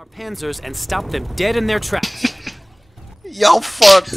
our panzers and stop them dead in their tracks. Y'all fucked.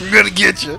I'm gonna get you.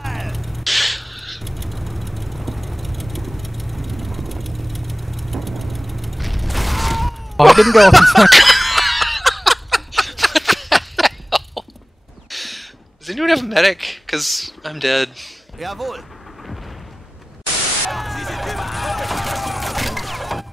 Oh, I didn't go off in time. Does anyone have a medic? Cause I'm dead. Jawohl.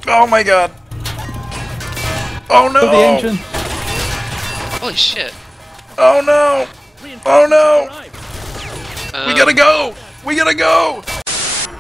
Oh my god. Oh no. the engine. Holy shit. Oh no. Oh no. Um, We gotta go. We gotta go.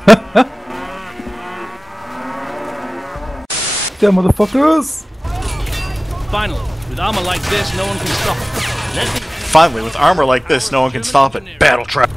Damn motherfuckers! Finally, with armor like this, no one can stop it. Finally, with armor like this, no one can stop it. Battle trap.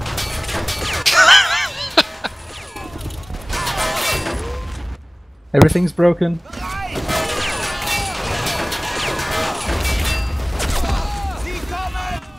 Everything's broken.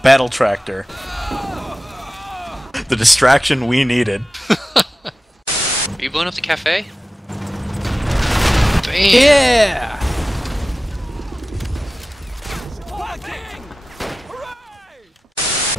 Battle tractor. The distraction we needed. Are you blowing up the cafe? Bam! Yeah!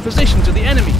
position to the enemy.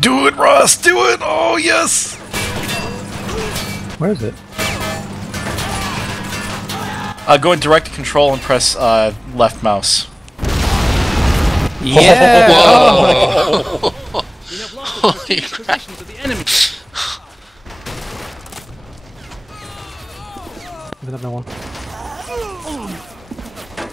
Do it, Ross. Do it. Oh yes. Where is it? Uh, go in direct control and press uh, left mouse. Yeah! Whoa! We have lost Holy crap. to the enemy. Is that one?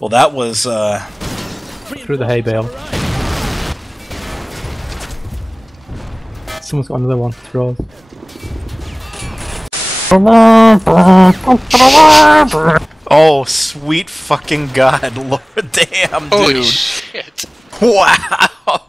Well, that was uh, Through the hay bale. Someone's got another one. Throws. oh sweet fucking god, Lord, damn, Holy dude, shit. wow,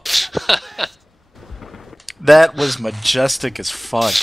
that was majestic as fuck.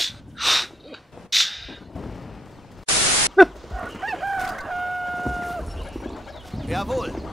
Jawohl.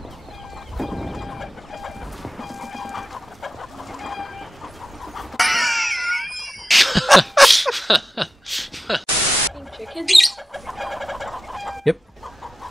Yep.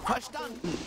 Verstanden.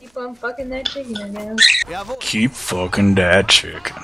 Keep on fucking that chicken again. Jawohl. Keep fucking that chicken.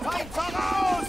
Feind voraus!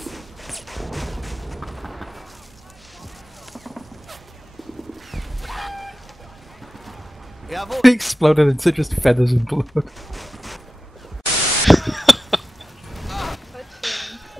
Jawohl. It exploded into just feathers and blood.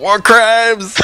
War crimes.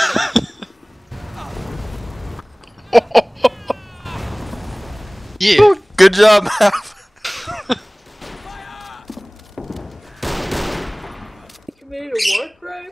Yeah. Good job, Mav. Committed a war crime?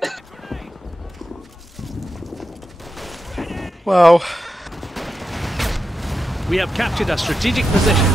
Wow. We have captured a strategic position.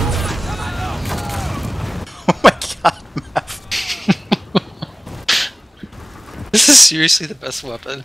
Oh my god, Mav. This is seriously the best weapon.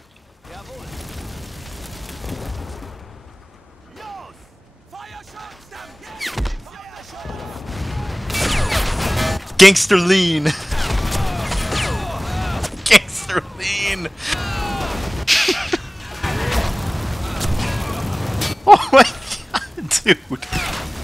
Gangster lean. Gangster lean. oh my god, dude.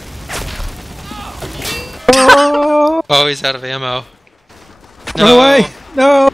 Oh, he's out of ammo. Run No. away! No!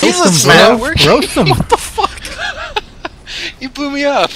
Jesus, them, man. bro. Roast them! What the fuck? You blew me up.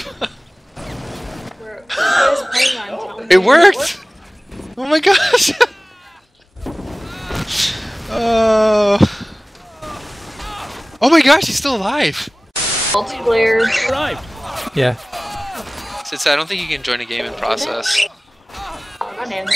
We're, what is playing on? Tell me It worked. Oh my gosh. Oh. Oh my gosh, he's still alive. Multiplayer. Arrived. Yeah. Since I don't think you can join a game in process. Run in.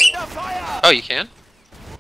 Oh, you can?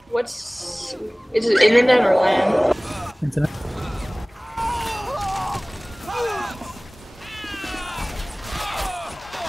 What's. Is it internet or LAN? Internet.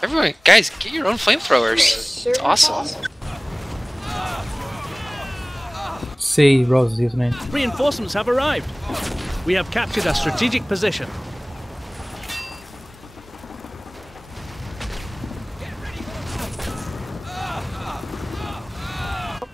Everyone, guys, get your own flamethrowers. It's awesome. See, Rose is username. Reinforcements have arrived. We have captured a strategic position.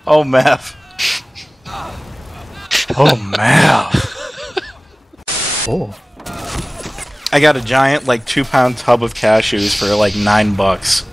Oh, Mav. Oh man. Oh. I got a giant like two pound tub of cashews for like nine bucks.